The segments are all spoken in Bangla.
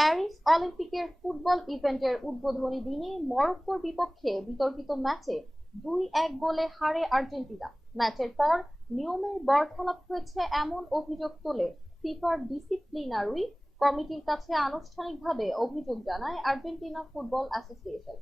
প্যারিস অলিম্পিকের ফুটবল ইভেন্টের উদ্বোধনী দিনে মরক্কোর বিপক্ষে বিতর্কিত ম্যাচে দুই এক গোলে হারে আর্জেন্টিনা। ম্যাচের পর নিয়মের বরখেলাপ হয়েছে এমন অভিযোগ তোলে ফিফার ডিসিপ্লিনারি কমিটির কাছে আনুষ্ঠানিকভাবে অভিযোগ জানায় আর্জেন্টিনা ফুটবল অ্যাসোসিয়েশন।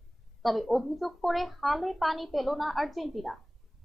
তবে অভিযোগ করে হালে পানি পেল না আর্জেন্টিনা।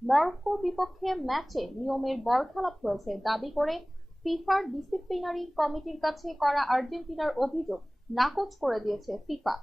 মরক্কোর বিপক্ষে ম্যাচে নিয়মের বরখেলাপ হয়েছে দাবি করে ফিফার ডিসিপ্লিনারি কমিটির কাছে করা আর্জেন্টিনার অভিযোগ নাকচ করে দিয়েছে ফিফা।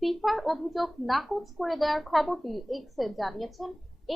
ফিফার অভিযোগ নাকচ করে দেওয়ার খবরটি এক্সে জানিয়েছেন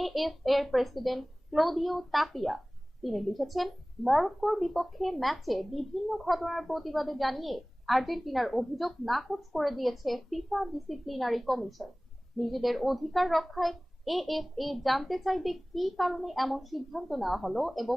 এএফ এর প্রেসিডেন্ট ক্লোদিও তাপিয়া। তিনি লিখেছেন, মরক্কোর বিপক্ষে ম্যাচে বিভিন্ন ঘটনার প্রতিবাদে জানিয়ে আর্জেন্টিনার অভিযোগ নাকচ করে দিয়েছে ফিফা ডিসিপ্লিনারি কমিশন। নিজেদের অধিকার রক্ষায় এএফএ জানতে চাইবে কি কারণে এমন সিদ্ধান্ত নেওয়া হলো এবং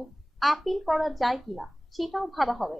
আপিল করা যায় কিনা। সেটাও ভাবা হবে।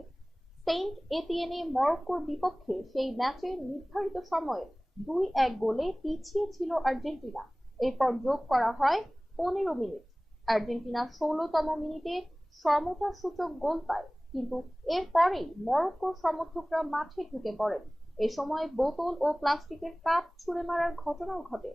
সেন্ট এটিএনে মরক্কোর বিপক্ষে সেই ম্যাচে নির্ধারিত সময়ে দুই এক গোলে পিছিয়ে ছিল আর্জেন্টিনা। এরপর যোগ করা হয় পনেরো মিনিট। আর্জেন্টিনা ষোলোতম মিনিটে সমতা সূচক গোল পায়, কিন্তু এরপরেই মরক্কোর সমর্থকরা মাঠে ঢুকে পড়েন। এ সময় বোতল ও প্লাস্টিকের কাপ ছুঁড়ে মারার ঘটনাও ঘটে।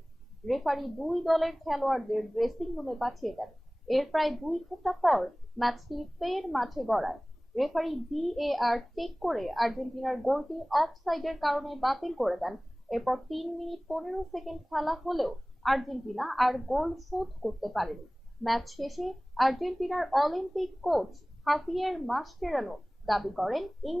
রেফারি দুই দলের খেলোয়াড়দের ড্রেসিং রুমে পাঠিয়ে দেন। এর প্রায় দুই ঘণ্টা পর ম্যাচটি ফের মাঠে গড়ায়। রেফারি ভিএআর চেক করে আর্জেন্টিনার গোলটি অফসাইডের কারণে বাতিল করে দেন। এরপর তিন মিনিট পনেরো সেকেন্ড খেলা হলেও আর্জেন্টিনা আর গোল শোধ করতে পারেনি। ম্যাচ শেষে আর্জেন্টিনার অলিম্পিক কোচ হাফিয়ের মাস্টেরানো দাবি করেন, এই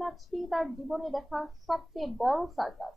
ম্যাচটি তার জীবনে দেখা সবচেয়ে বড় সার্কাস।